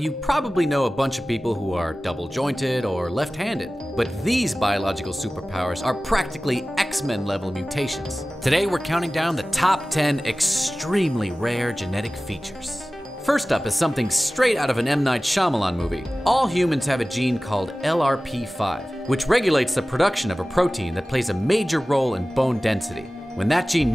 You probably know a bunch of people who are double jointed or left handed, but these biological superpowers are practically X Men level mutations. Today we're counting down the top 10 extremely rare genetic features. First up is something straight out of an M. Night Shyamalan movie. All humans have a gene called LRP5, which regulates the production of a protein that plays a major role in bone density. When that gene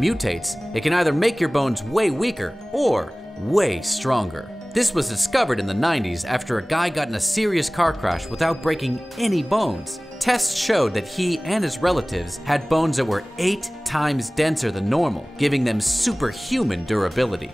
mutates, it can either make your bones way weaker or way stronger. This was discovered in the 90s after a guy got in a serious car crash without breaking any bones. Tests showed that he and his relatives had bones that were eight times denser than normal, giving them superhuman durability.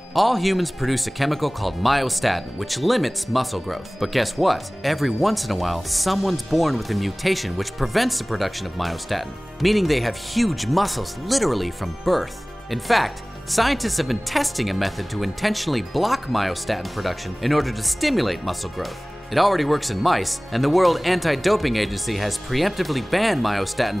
All humans produce a chemical called myostatin, which limits muscle growth. But guess what? Every once in a while, someone's born with a mutation which prevents the production of myostatin, meaning they have huge muscles literally from birth. In fact, Scientists have been testing a method to intentionally block myostatin production in order to stimulate muscle growth. It already works in mice, and the World Anti-Doping Agency has preemptively banned myostatin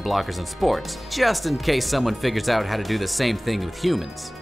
blockers in sports, just in case someone figures out how to do the same thing with humans.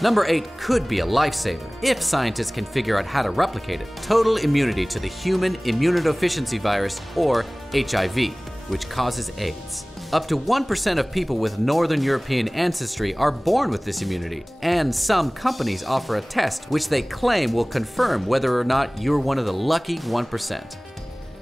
Number 8 could be a lifesaver if scientists can figure out how to replicate it. Total immunity to the human immunodeficiency virus, or HIV, which causes AIDS. Up to 1% of people with Northern European ancestry are born with this immunity, and some companies offer a test which they claim will confirm whether or not you're one of the lucky 1%.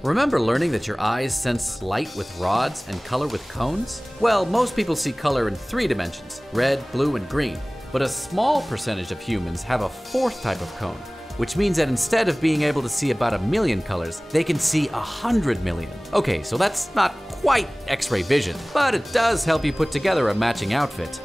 Remember learning that your eyes sense light with rods and color with cones? Well, most people see color in three dimensions red, blue, and green. But a small percentage of humans have a fourth type of cone, which means that instead of being able to see about a million colors, they can see a hundred million. Okay, so that's not quite X-ray vision, but it does help you put together a matching outfit.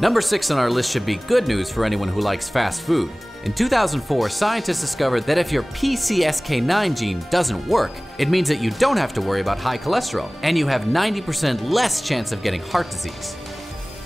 Number 6 on our list should be good news for anyone who likes fast food. In 2004, scientists discovered that if your PCSK9 gene doesn't work, it means that you don't have to worry about high cholesterol, and you have 90% less chance of getting heart disease.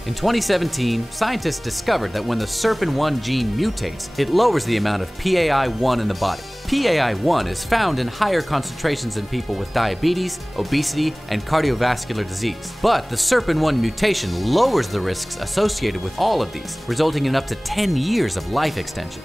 In 2017, scientists discovered that when the SERPIN1 gene mutates, it lowers the amount of PAI1 in the body. PAI1 is found in higher concentrations in people with diabetes, obesity, and cardiovascular disease. But the SERPIN1 mutation lowers the risks associated with all of these, resulting in up to 10 years of life extension.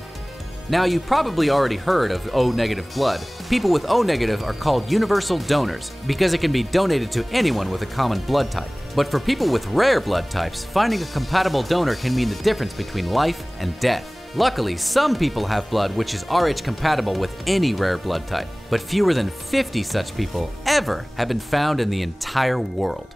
Now, you probably already heard of O negative blood. People with O negative are called universal donors because it can be donated to anyone with a common blood type. But for people with rare blood types, finding a compatible donor can mean the difference between life and death. Luckily, some people have blood which is Rh compatible with any rare blood type, but fewer than 50 such people ever have been found in the entire world.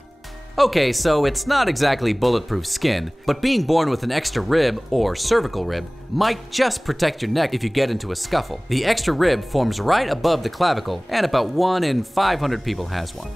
Okay, so it's not exactly bulletproof skin, but being born with an extra rib or cervical rib might just protect your neck if you get into a scuffle. The extra rib forms right above the clavicle, and about 1 in 500 people has one.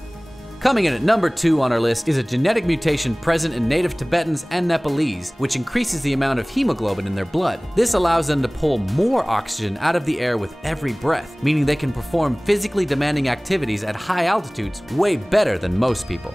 Coming in at number two on our list is a genetic mutation present in native Tibetans and Nepalese, which increases the amount of hemoglobin in their blood. This allows them to pull more oxygen out of the air with every breath, meaning they can perform physically demanding activities at high altitudes way better than most people.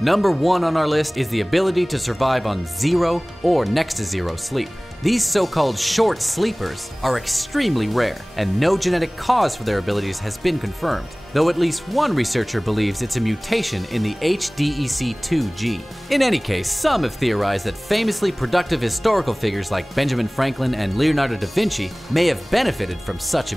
Number one on our list is the ability to survive on zero or next to zero sleep. These so-called short sleepers are extremely rare, and no genetic cause for their abilities has been confirmed, though at least one researcher believes it's a mutation in the HDEC2 gene. In any case, some have theorized that famously productive historical figures like Benjamin Franklin and Leonardo da Vinci may have benefited from such a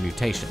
mutation.